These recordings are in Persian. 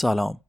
سلام.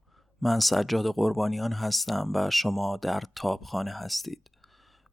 من سجاد قربانیان هستم و شما در تابخانه هستید.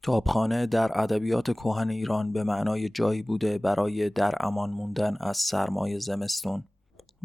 تابخانه در ادبیات کهن ایران به معنای جایی بوده برای در امان موندن از سرمای زمستون.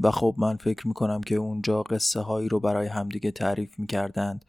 و خب من فکر می‌کنم که اونجا قصه هایی رو برای همدیگه تعریف می‌کردند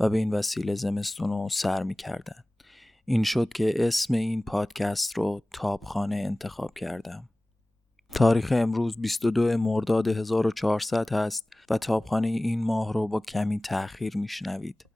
و به این وسیله زمستون رو سر می‌کردند. این شد که اسم این پادکست رو تابخانه انتخاب کردم. تاریخ امروز 22 مرداد 1400 هست و تابخانه این ماه رو با کمی تأخیر میشنوید.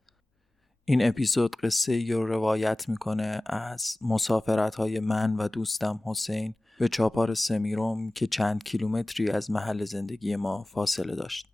این اپیزود قصه رو روایت می‌کنه از مسافرت های من و دوستم حسین به چاپار سمیروم که چند کیلومتری از محل زندگی ما فاصله داشت.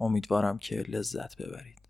امیدوارم که لذت ببرید.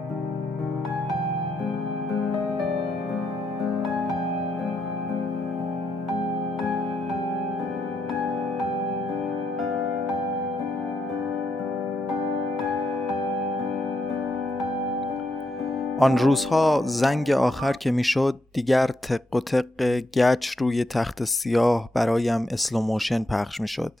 آن روزها زنگ آخر که می‌شد دیگر تق و تق گچ روی تخت سیاه برایم slow motion پخش می‌شد.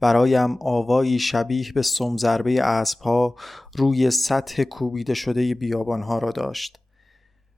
برایم آوایی شبیه به سم‌ضربه اسبها روی سطح کوبیده شده بیابانها را داشت.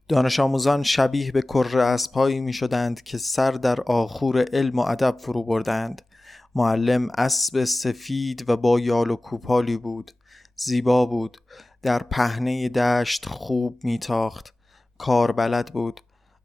دانش آموزان شبیه به کره اسبهایی می شدند که سر در آخور علم و ادب فرو بردند. معلم اسب سفید و با یال و کوپالی بود. زیبا بود. در پهنه دشت خوب میتاخت. کار بلد بود.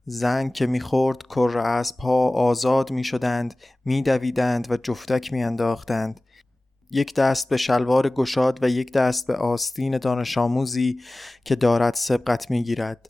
زنگ که می‌خورد کر اسب ها آزاد می‌شدند میدویدند و جفتک میانداختند. یک دست به شلوار گشاد و یک دست به آستین دانش آموزی که دارد سبقت می‌گیرد.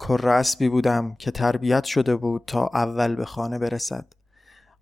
کر اسبی بودم که تربیت شده بود تا اول به خانه برسد.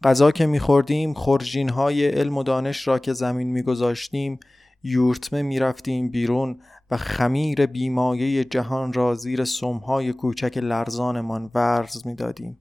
غذا که میخوردیم خورجین های علم و دانش را که زمین میگذاشتیم یورتمه می‌رفتیم بیرون و خمیر بیمایه جهان را زیر سمهای کوچک لرزانمان ورز می‌دادیم.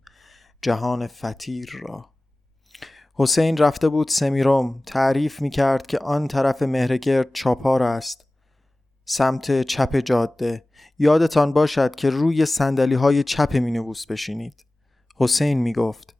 جهان فتیر را. حسین رفته بود سمیروم تعریف می کرد که آن طرف مهرگرد چاپار است. سمت چپ جاده. یادتان باشد که روی سندلی های چپ مینوبوس بشینید. حسین می گفت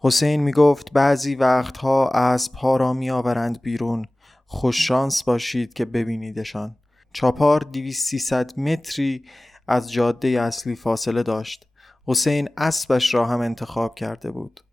حسین می گفت بعضی وقتها اسب ها را می آورند بیرون خوششانس باشید که ببینیدشان. چاپار 200 متری از جاده اصلی فاصله داشت. حسین اسبش را هم انتخاب کرده بود.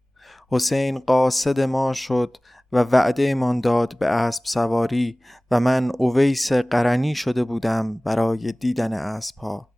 حسین قاصد ما شد و وعده من داد به اسب سواری و من اویس قرنی شده بودم برای دیدن اسب ها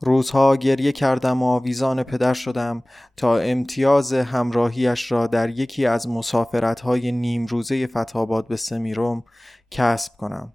روزها گریه کردم و آویزان پدر شدم تا امتیاز همراهیش را در یکی از مسافرت های نیم روزه فتاباد به سمیروم کسب کنم.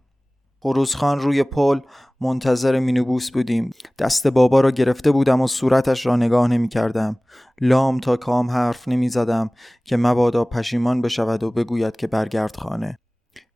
خروزخان روی پل منتظر مینوبوس بودیم. دست بابا را گرفته بودم و صورتش را نگاه نمی کردم. لام تا کام حرف نمی زدم که مبادا پشیمان بشود و بگوید که برگرد خانه.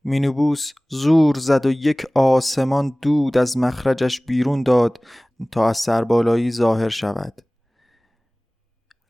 مینوبوس زور زد و یک آسمان دود از مخرجش بیرون داد تا از سربالایی ظاهر شود.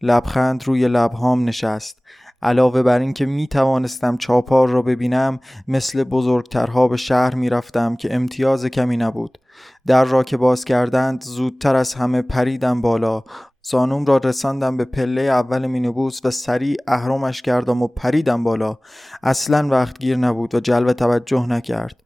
لبخند روی لبهام نشست. علاوه بر اینکه می توانستم چاپار را ببینم مثل بزرگترها به شهر می رفتم که امتیاز کمی نبود. در را که باز کردند زودتر از همه پریدم بالا. زانوم را رساندم به پله اول مینوبوس و سریع اهرمش کردم و پریدم بالا. اصلا وقت گیر نبود و جلب توجه نکرد.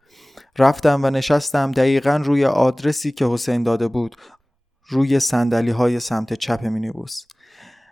رفتم و نشستم دقیقا روی آدرسی که حسین داده بود روی سندلی های سمت چپ مینیبوس.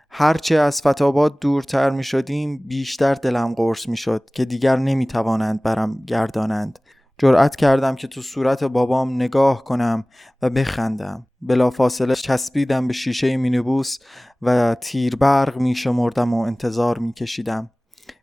هرچه از فتاباد دورتر می شدیم بیشتر دلم قرص می شد که دیگر نمی توانند برم گردانند. جرأت کردم که تو صورت بابام نگاه کنم و بخندم. بلافاصله چسبیدم به شیشه مینوبوس و تیربرق می شمردم و انتظار می کشیدم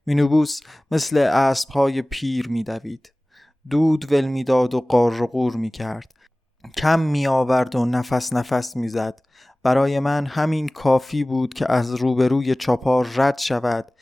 مینوبوس مثل اسب های پیر می دوید. دود ول می‌داد و قار و قور می کرد کم می آورد و نفس نفس می زد برای من همین کافی بود که از روبروی چاپار رد شود.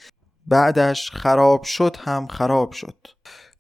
بعدش خراب شد هم خراب شد.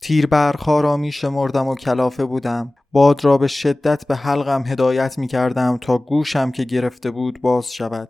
تیر را می شمردم و کلافه بودم. باد را به شدت به حلقم هدایت می کردم تا گوشم که گرفته بود باز شود.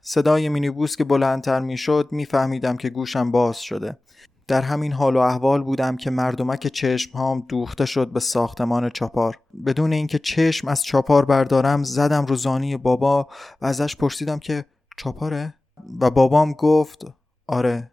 صدای مینیبوس که بلندتر می شد می فهمیدم که گوشم باز شده. در همین حال و احوال بودم که مردمک چشم هام دوخته شد به ساختمان چاپار. بدون اینکه چشم از چاپار بردارم زدم رو زانی بابا و ازش پرسیدم که چاپاره؟ و بابام گفت آره.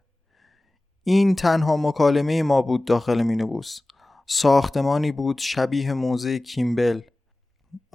این تنها مکالمه ما بود داخل مینوبوس. ساختمانی بود شبیه موزه کیمبل.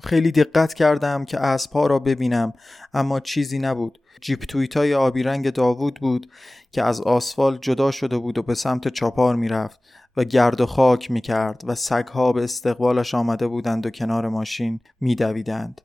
خیلی دقت کردم که اسبها را ببینم اما چیزی نبود جیپ تویتای آبی رنگ داوود بود که از آسفال جدا شده بود و به سمت چاپار می‌رفت و گرد و خاک می کرد و سگها به استقبالش آمده بودند و کنار ماشین میدویدند.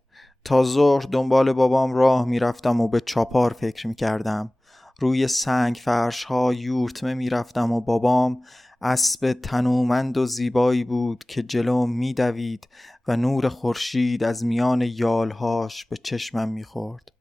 تا ظهر دنبال بابام راه می‌رفتم و به چاپار فکر می کردم. روی سنگ فرش ها یورتمه می‌رفتم و بابام اسب تنومند و زیبایی بود که جلو میدوید و نور خورشید از میان یالهاش به چشمم می‌خورد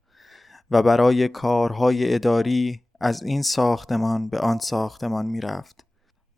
و برای کارهای اداری از این ساختمان به آن ساختمان می‌رفت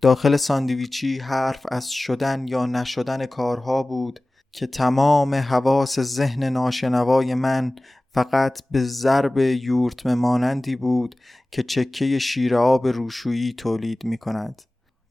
داخل ساندویچی حرف از شدن یا نشدن کارها بود که تمام حواس ذهن ناشنوای من فقط به ضرب یورتم مانندی بود که چکه شیر آب روشویی تولید می کند.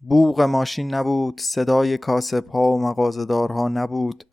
بوغ ماشین نبود، صدای کاسب ها و مغازدارها نبود،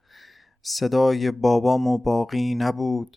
صدای بابام و باقی نبود،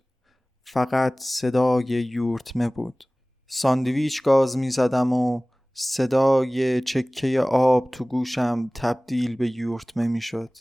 فقط صدای یورتمه بود. ساندویچ گاز می زدم و صدای چکه آب تو گوشم تبدیل به یورتمه می شد.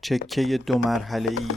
چکه دو مرحله ای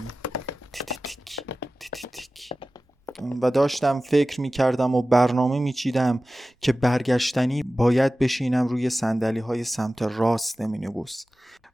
و داشتم فکر می کردم و برنامه می چیدم که برگشتنی باید بشینم روی سندلی های سمت راست مینیبوس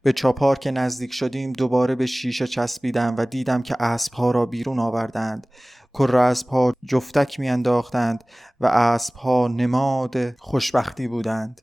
به چاپار که نزدیک شدیم دوباره به شیشه چسبیدم و دیدم که اسبها را بیرون آوردند. کر اسبها جفتک میانداختند و اسبها نماد خوشبختی بودند.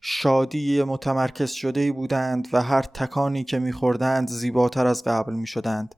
شادی متمرکز شده بودند و هر تکانی که میخوردند زیباتر از قبل می‌شدند.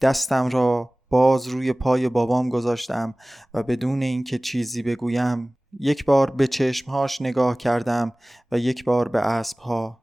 دستم را باز روی پای بابام گذاشتم و بدون اینکه چیزی بگویم یک بار به چشمهاش نگاه کردم و یک بار به اسبها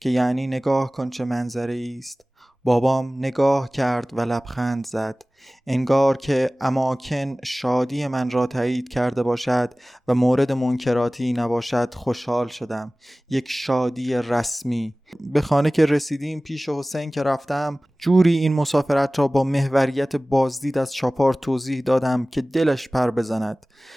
که یعنی نگاه کن چه منظره است. بابام نگاه کرد و لبخند زد. انگار که اماکن شادی من را تایید کرده باشد و مورد منکراتی نباشد خوشحال شدم. یک شادی رسمی. به خانه که رسیدیم پیش حسین که رفتم جوری این مسافرت را با محوریت بازدید از چاپار توضیح دادم که دلش پر بزند.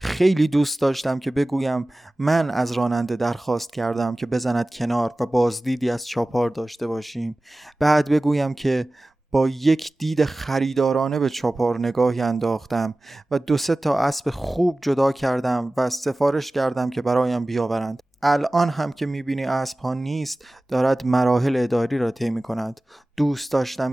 خیلی دوست داشتم که بگویم من از راننده درخواست کردم که بزند کنار و بازدیدی از چاپار داشته باشیم. بعد بگویم که با یک دید خریدارانه به چاپار نگاهی انداختم و دو سه تا اسب خوب جدا کردم و سفارش کردم که برایم بیاورند. الان هم که می‌بینی اسب ها نیست دارد مراحل اداری را طی کند دوست داشتم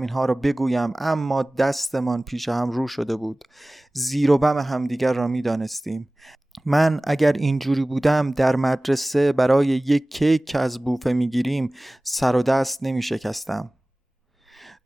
اینها را بگویم اما دستمان پیش هم رو شده بود. زیر و بم همدیگر را می‌دانستیم. من اگر اینجوری بودم در مدرسه برای یک کیک که از بوفه می‌گیریم سر و دست نمی شکستم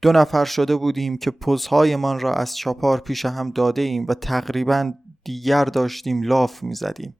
دو نفر شده بودیم که پوزهایمان را از چاپار پیش هم داده ایم و تقریبا دیگر داشتیم لاف می زدیم.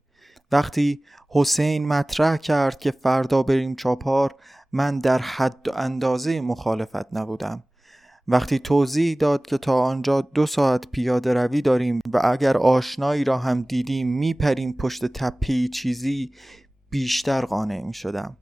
وقتی حسین مطرح کرد که فردا بریم چاپار من در حد و اندازه مخالفت نبودم وقتی توضیح داد که تا آنجا دو ساعت پیاده روی داریم و اگر آشنایی را هم دیدیم میپریم پشت تپی چیزی بیشتر قانع می شدم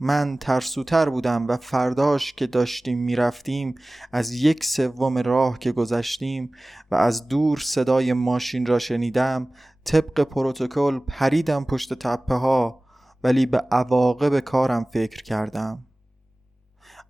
من ترسوتر بودم و فرداش که داشتیم می‌رفتیم از یک سوم راه که گذشتیم و از دور صدای ماشین را شنیدم طبق پروتکل پریدم پشت تپه ها ولی به عواقب کارم فکر کردم.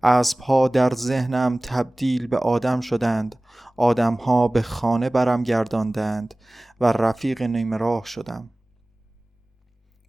اسبها در ذهنم تبدیل به آدم شدند آدمها به خانه برم گرداندند و رفیق نیمه راه شدم.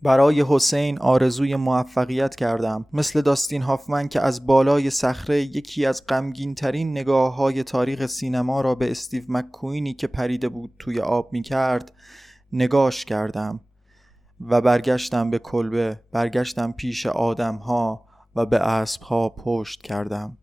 برای حسین آرزوی موفقیت کردم. مثل داستین هافمن که از بالای صخره یکی از غمگین ترین نگاه های تاریخ سینما را به استیو مککوینی که پریده بود توی آب می کرد نگاش کردم و برگشتم به کلبه برگشتم پیش آدم ها و به اسبها پشت کردم.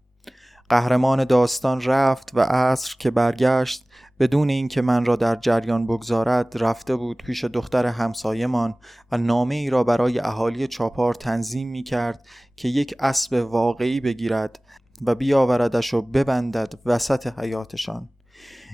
قهرمان داستان رفت و عصر که برگشت بدون اینکه من را در جریان بگذارد رفته بود پیش دختر همسایمان و نامه ای را برای اهالی چاپار تنظیم می کرد که یک اسب واقعی بگیرد و بیاوردش و ببندد وسط حیاتشان.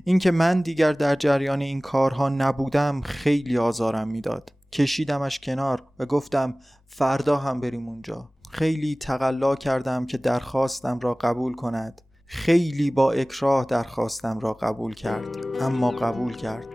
اینکه من دیگر در جریان این کارها نبودم خیلی آزارم می‌داد. کشیدمش کنار و گفتم فردا هم بریم اونجا. خیلی تقلا کردم که درخواستم را قبول کند. خیلی با اکراه درخواستم را قبول کرد اما قبول کرد.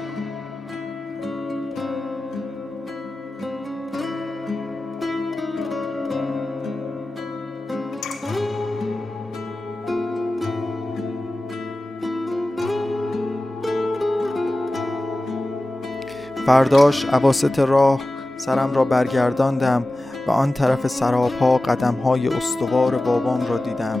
فرداش عواست راه سرم را برگرداندم و آن طرف سراپا قدم های استوار بابام را دیدم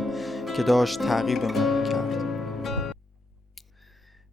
که داشت تعقیبمون کرد.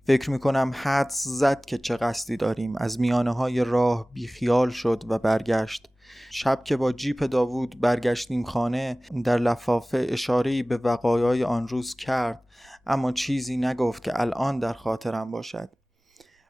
فکر می‌کنم حدس زد که چه قصدی داریم. از میانه های راه بیخیال شد و برگشت. شب که با جیپ داوود برگشتیم خانه در لفافه اشارهی به وقایای آن روز کرد اما چیزی نگفت که الان در خاطرم باشد.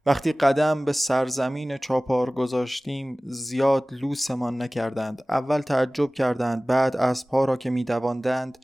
وقتی قدم به سرزمین چاپار گذاشتیم زیاد لوسمان نکردند. اول تعجب کردند بعد از پا را که میدواندند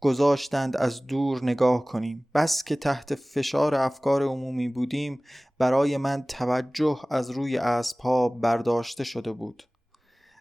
گذاشتند از دور نگاه کنیم. بس که تحت فشار افکار عمومی بودیم برای من توجه از روی اسبها برداشته شده بود.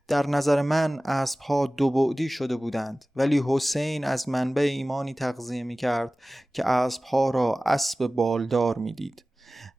در نظر من اسبها دو بعدی شده بودند ولی حسین از منبع ایمانی تغذیه می کرد که اسبها را اسب بالدار می دید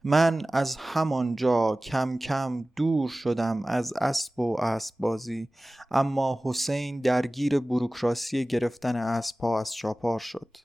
من از همانجا کم کم دور شدم از اسب و اسب بازی اما حسین درگیر بروکراسی گرفتن اسبها از چاپار شد.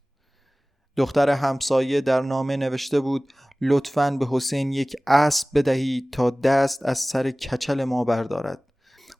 دختر همسایه در نامه نوشته بود لطفا به حسین یک اسب بدهید تا دست از سر کچل ما بردارد.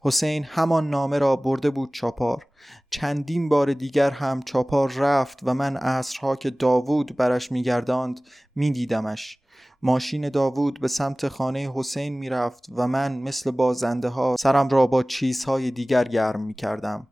حسین همان نامه را برده بود چاپار. چندین بار دیگر هم چاپار رفت و من عصرها که داوود برش میگرداند میدیدمش. ماشین داوود به سمت خانه حسین می‌رفت و من مثل بازنده ها سرم را با چیزهای دیگر گرم می کردم.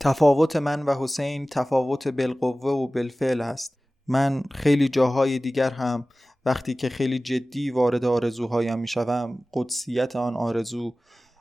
تفاوت من و حسین تفاوت بالقوه و بالفعل است. من خیلی جاهای دیگر هم وقتی که خیلی جدی وارد آرزوهایم می شوم قدسیت آن آرزو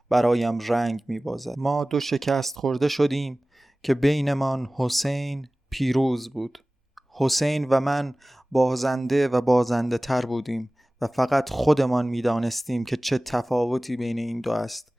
برایم رنگ می بازد. ما دو شکست خورده شدیم که بینمان حسین پیروز بود حسین و من بازنده و بازنده تر بودیم و فقط خودمان می‌دانستیم که چه تفاوتی بین این دو است.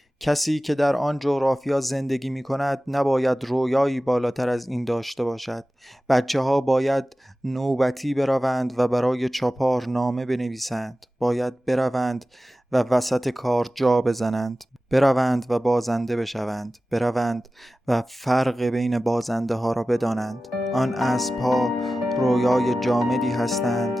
کسی که در آن جغرافیا زندگی می کند نباید رویایی بالاتر از این داشته باشد. بچه ها باید نوبتی بروند و برای چاپار نامه بنویسند. باید بروند و وسط کار جا بزنند. بروند و بازنده بشوند. بروند و فرق بین بازنده ها را بدانند. آن اسب ها رویای جامدی هستند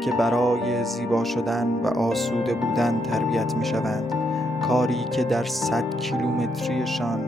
که برای زیبا شدن و آسوده بودن تربیت می شوند کاری که در صد کیلومتریشان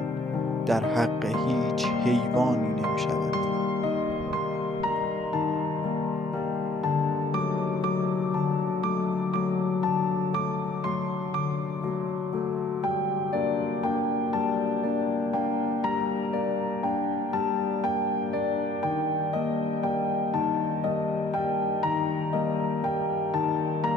در حق هیچ حیوانی نمی شود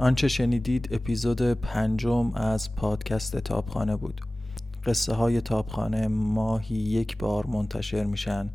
آنچه شنیدید اپیزود پنجم از پادکست تابخانه بود. قصه های تابخانه ماهی یک بار منتشر میشن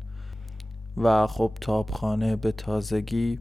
و خب تابخانه به تازگی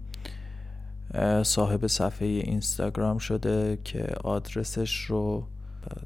صاحب صفحه اینستاگرام شده که آدرسش رو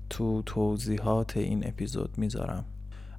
تو توضیحات این اپیزود می‌ذارم.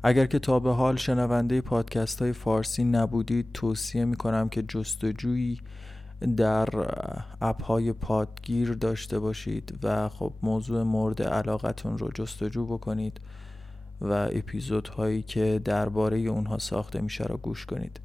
اگر که تا به حال شنونده پادکست های فارسی نبودید توصیه می‌کنم که جستجویی در اپ های پادگیر داشته باشید و خب موضوع مورد علاقتون رو جستجو بکنید و اپیزود هایی که درباره اونها ساخته میشه رو گوش کنید.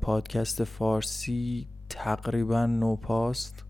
پادکست فارسی تقریبا نوپاست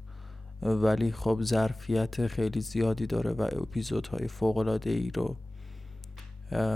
ولی خب ظرفیت خیلی زیادی داره و اپیزودهای فوقلاده ای رو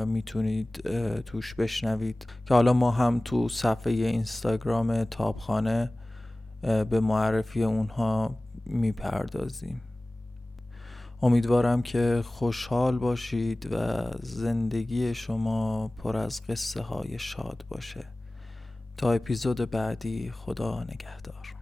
می‌تونید توش بشنوید. که حالا ما هم تو صفحه اینستاگرام تابخانه به معرفی اونها می‌پردازیم. امیدوارم که خوشحال باشید و زندگی شما پر از قصه های شاد باشه. تا اپیزود بعدی خدا نگهدار.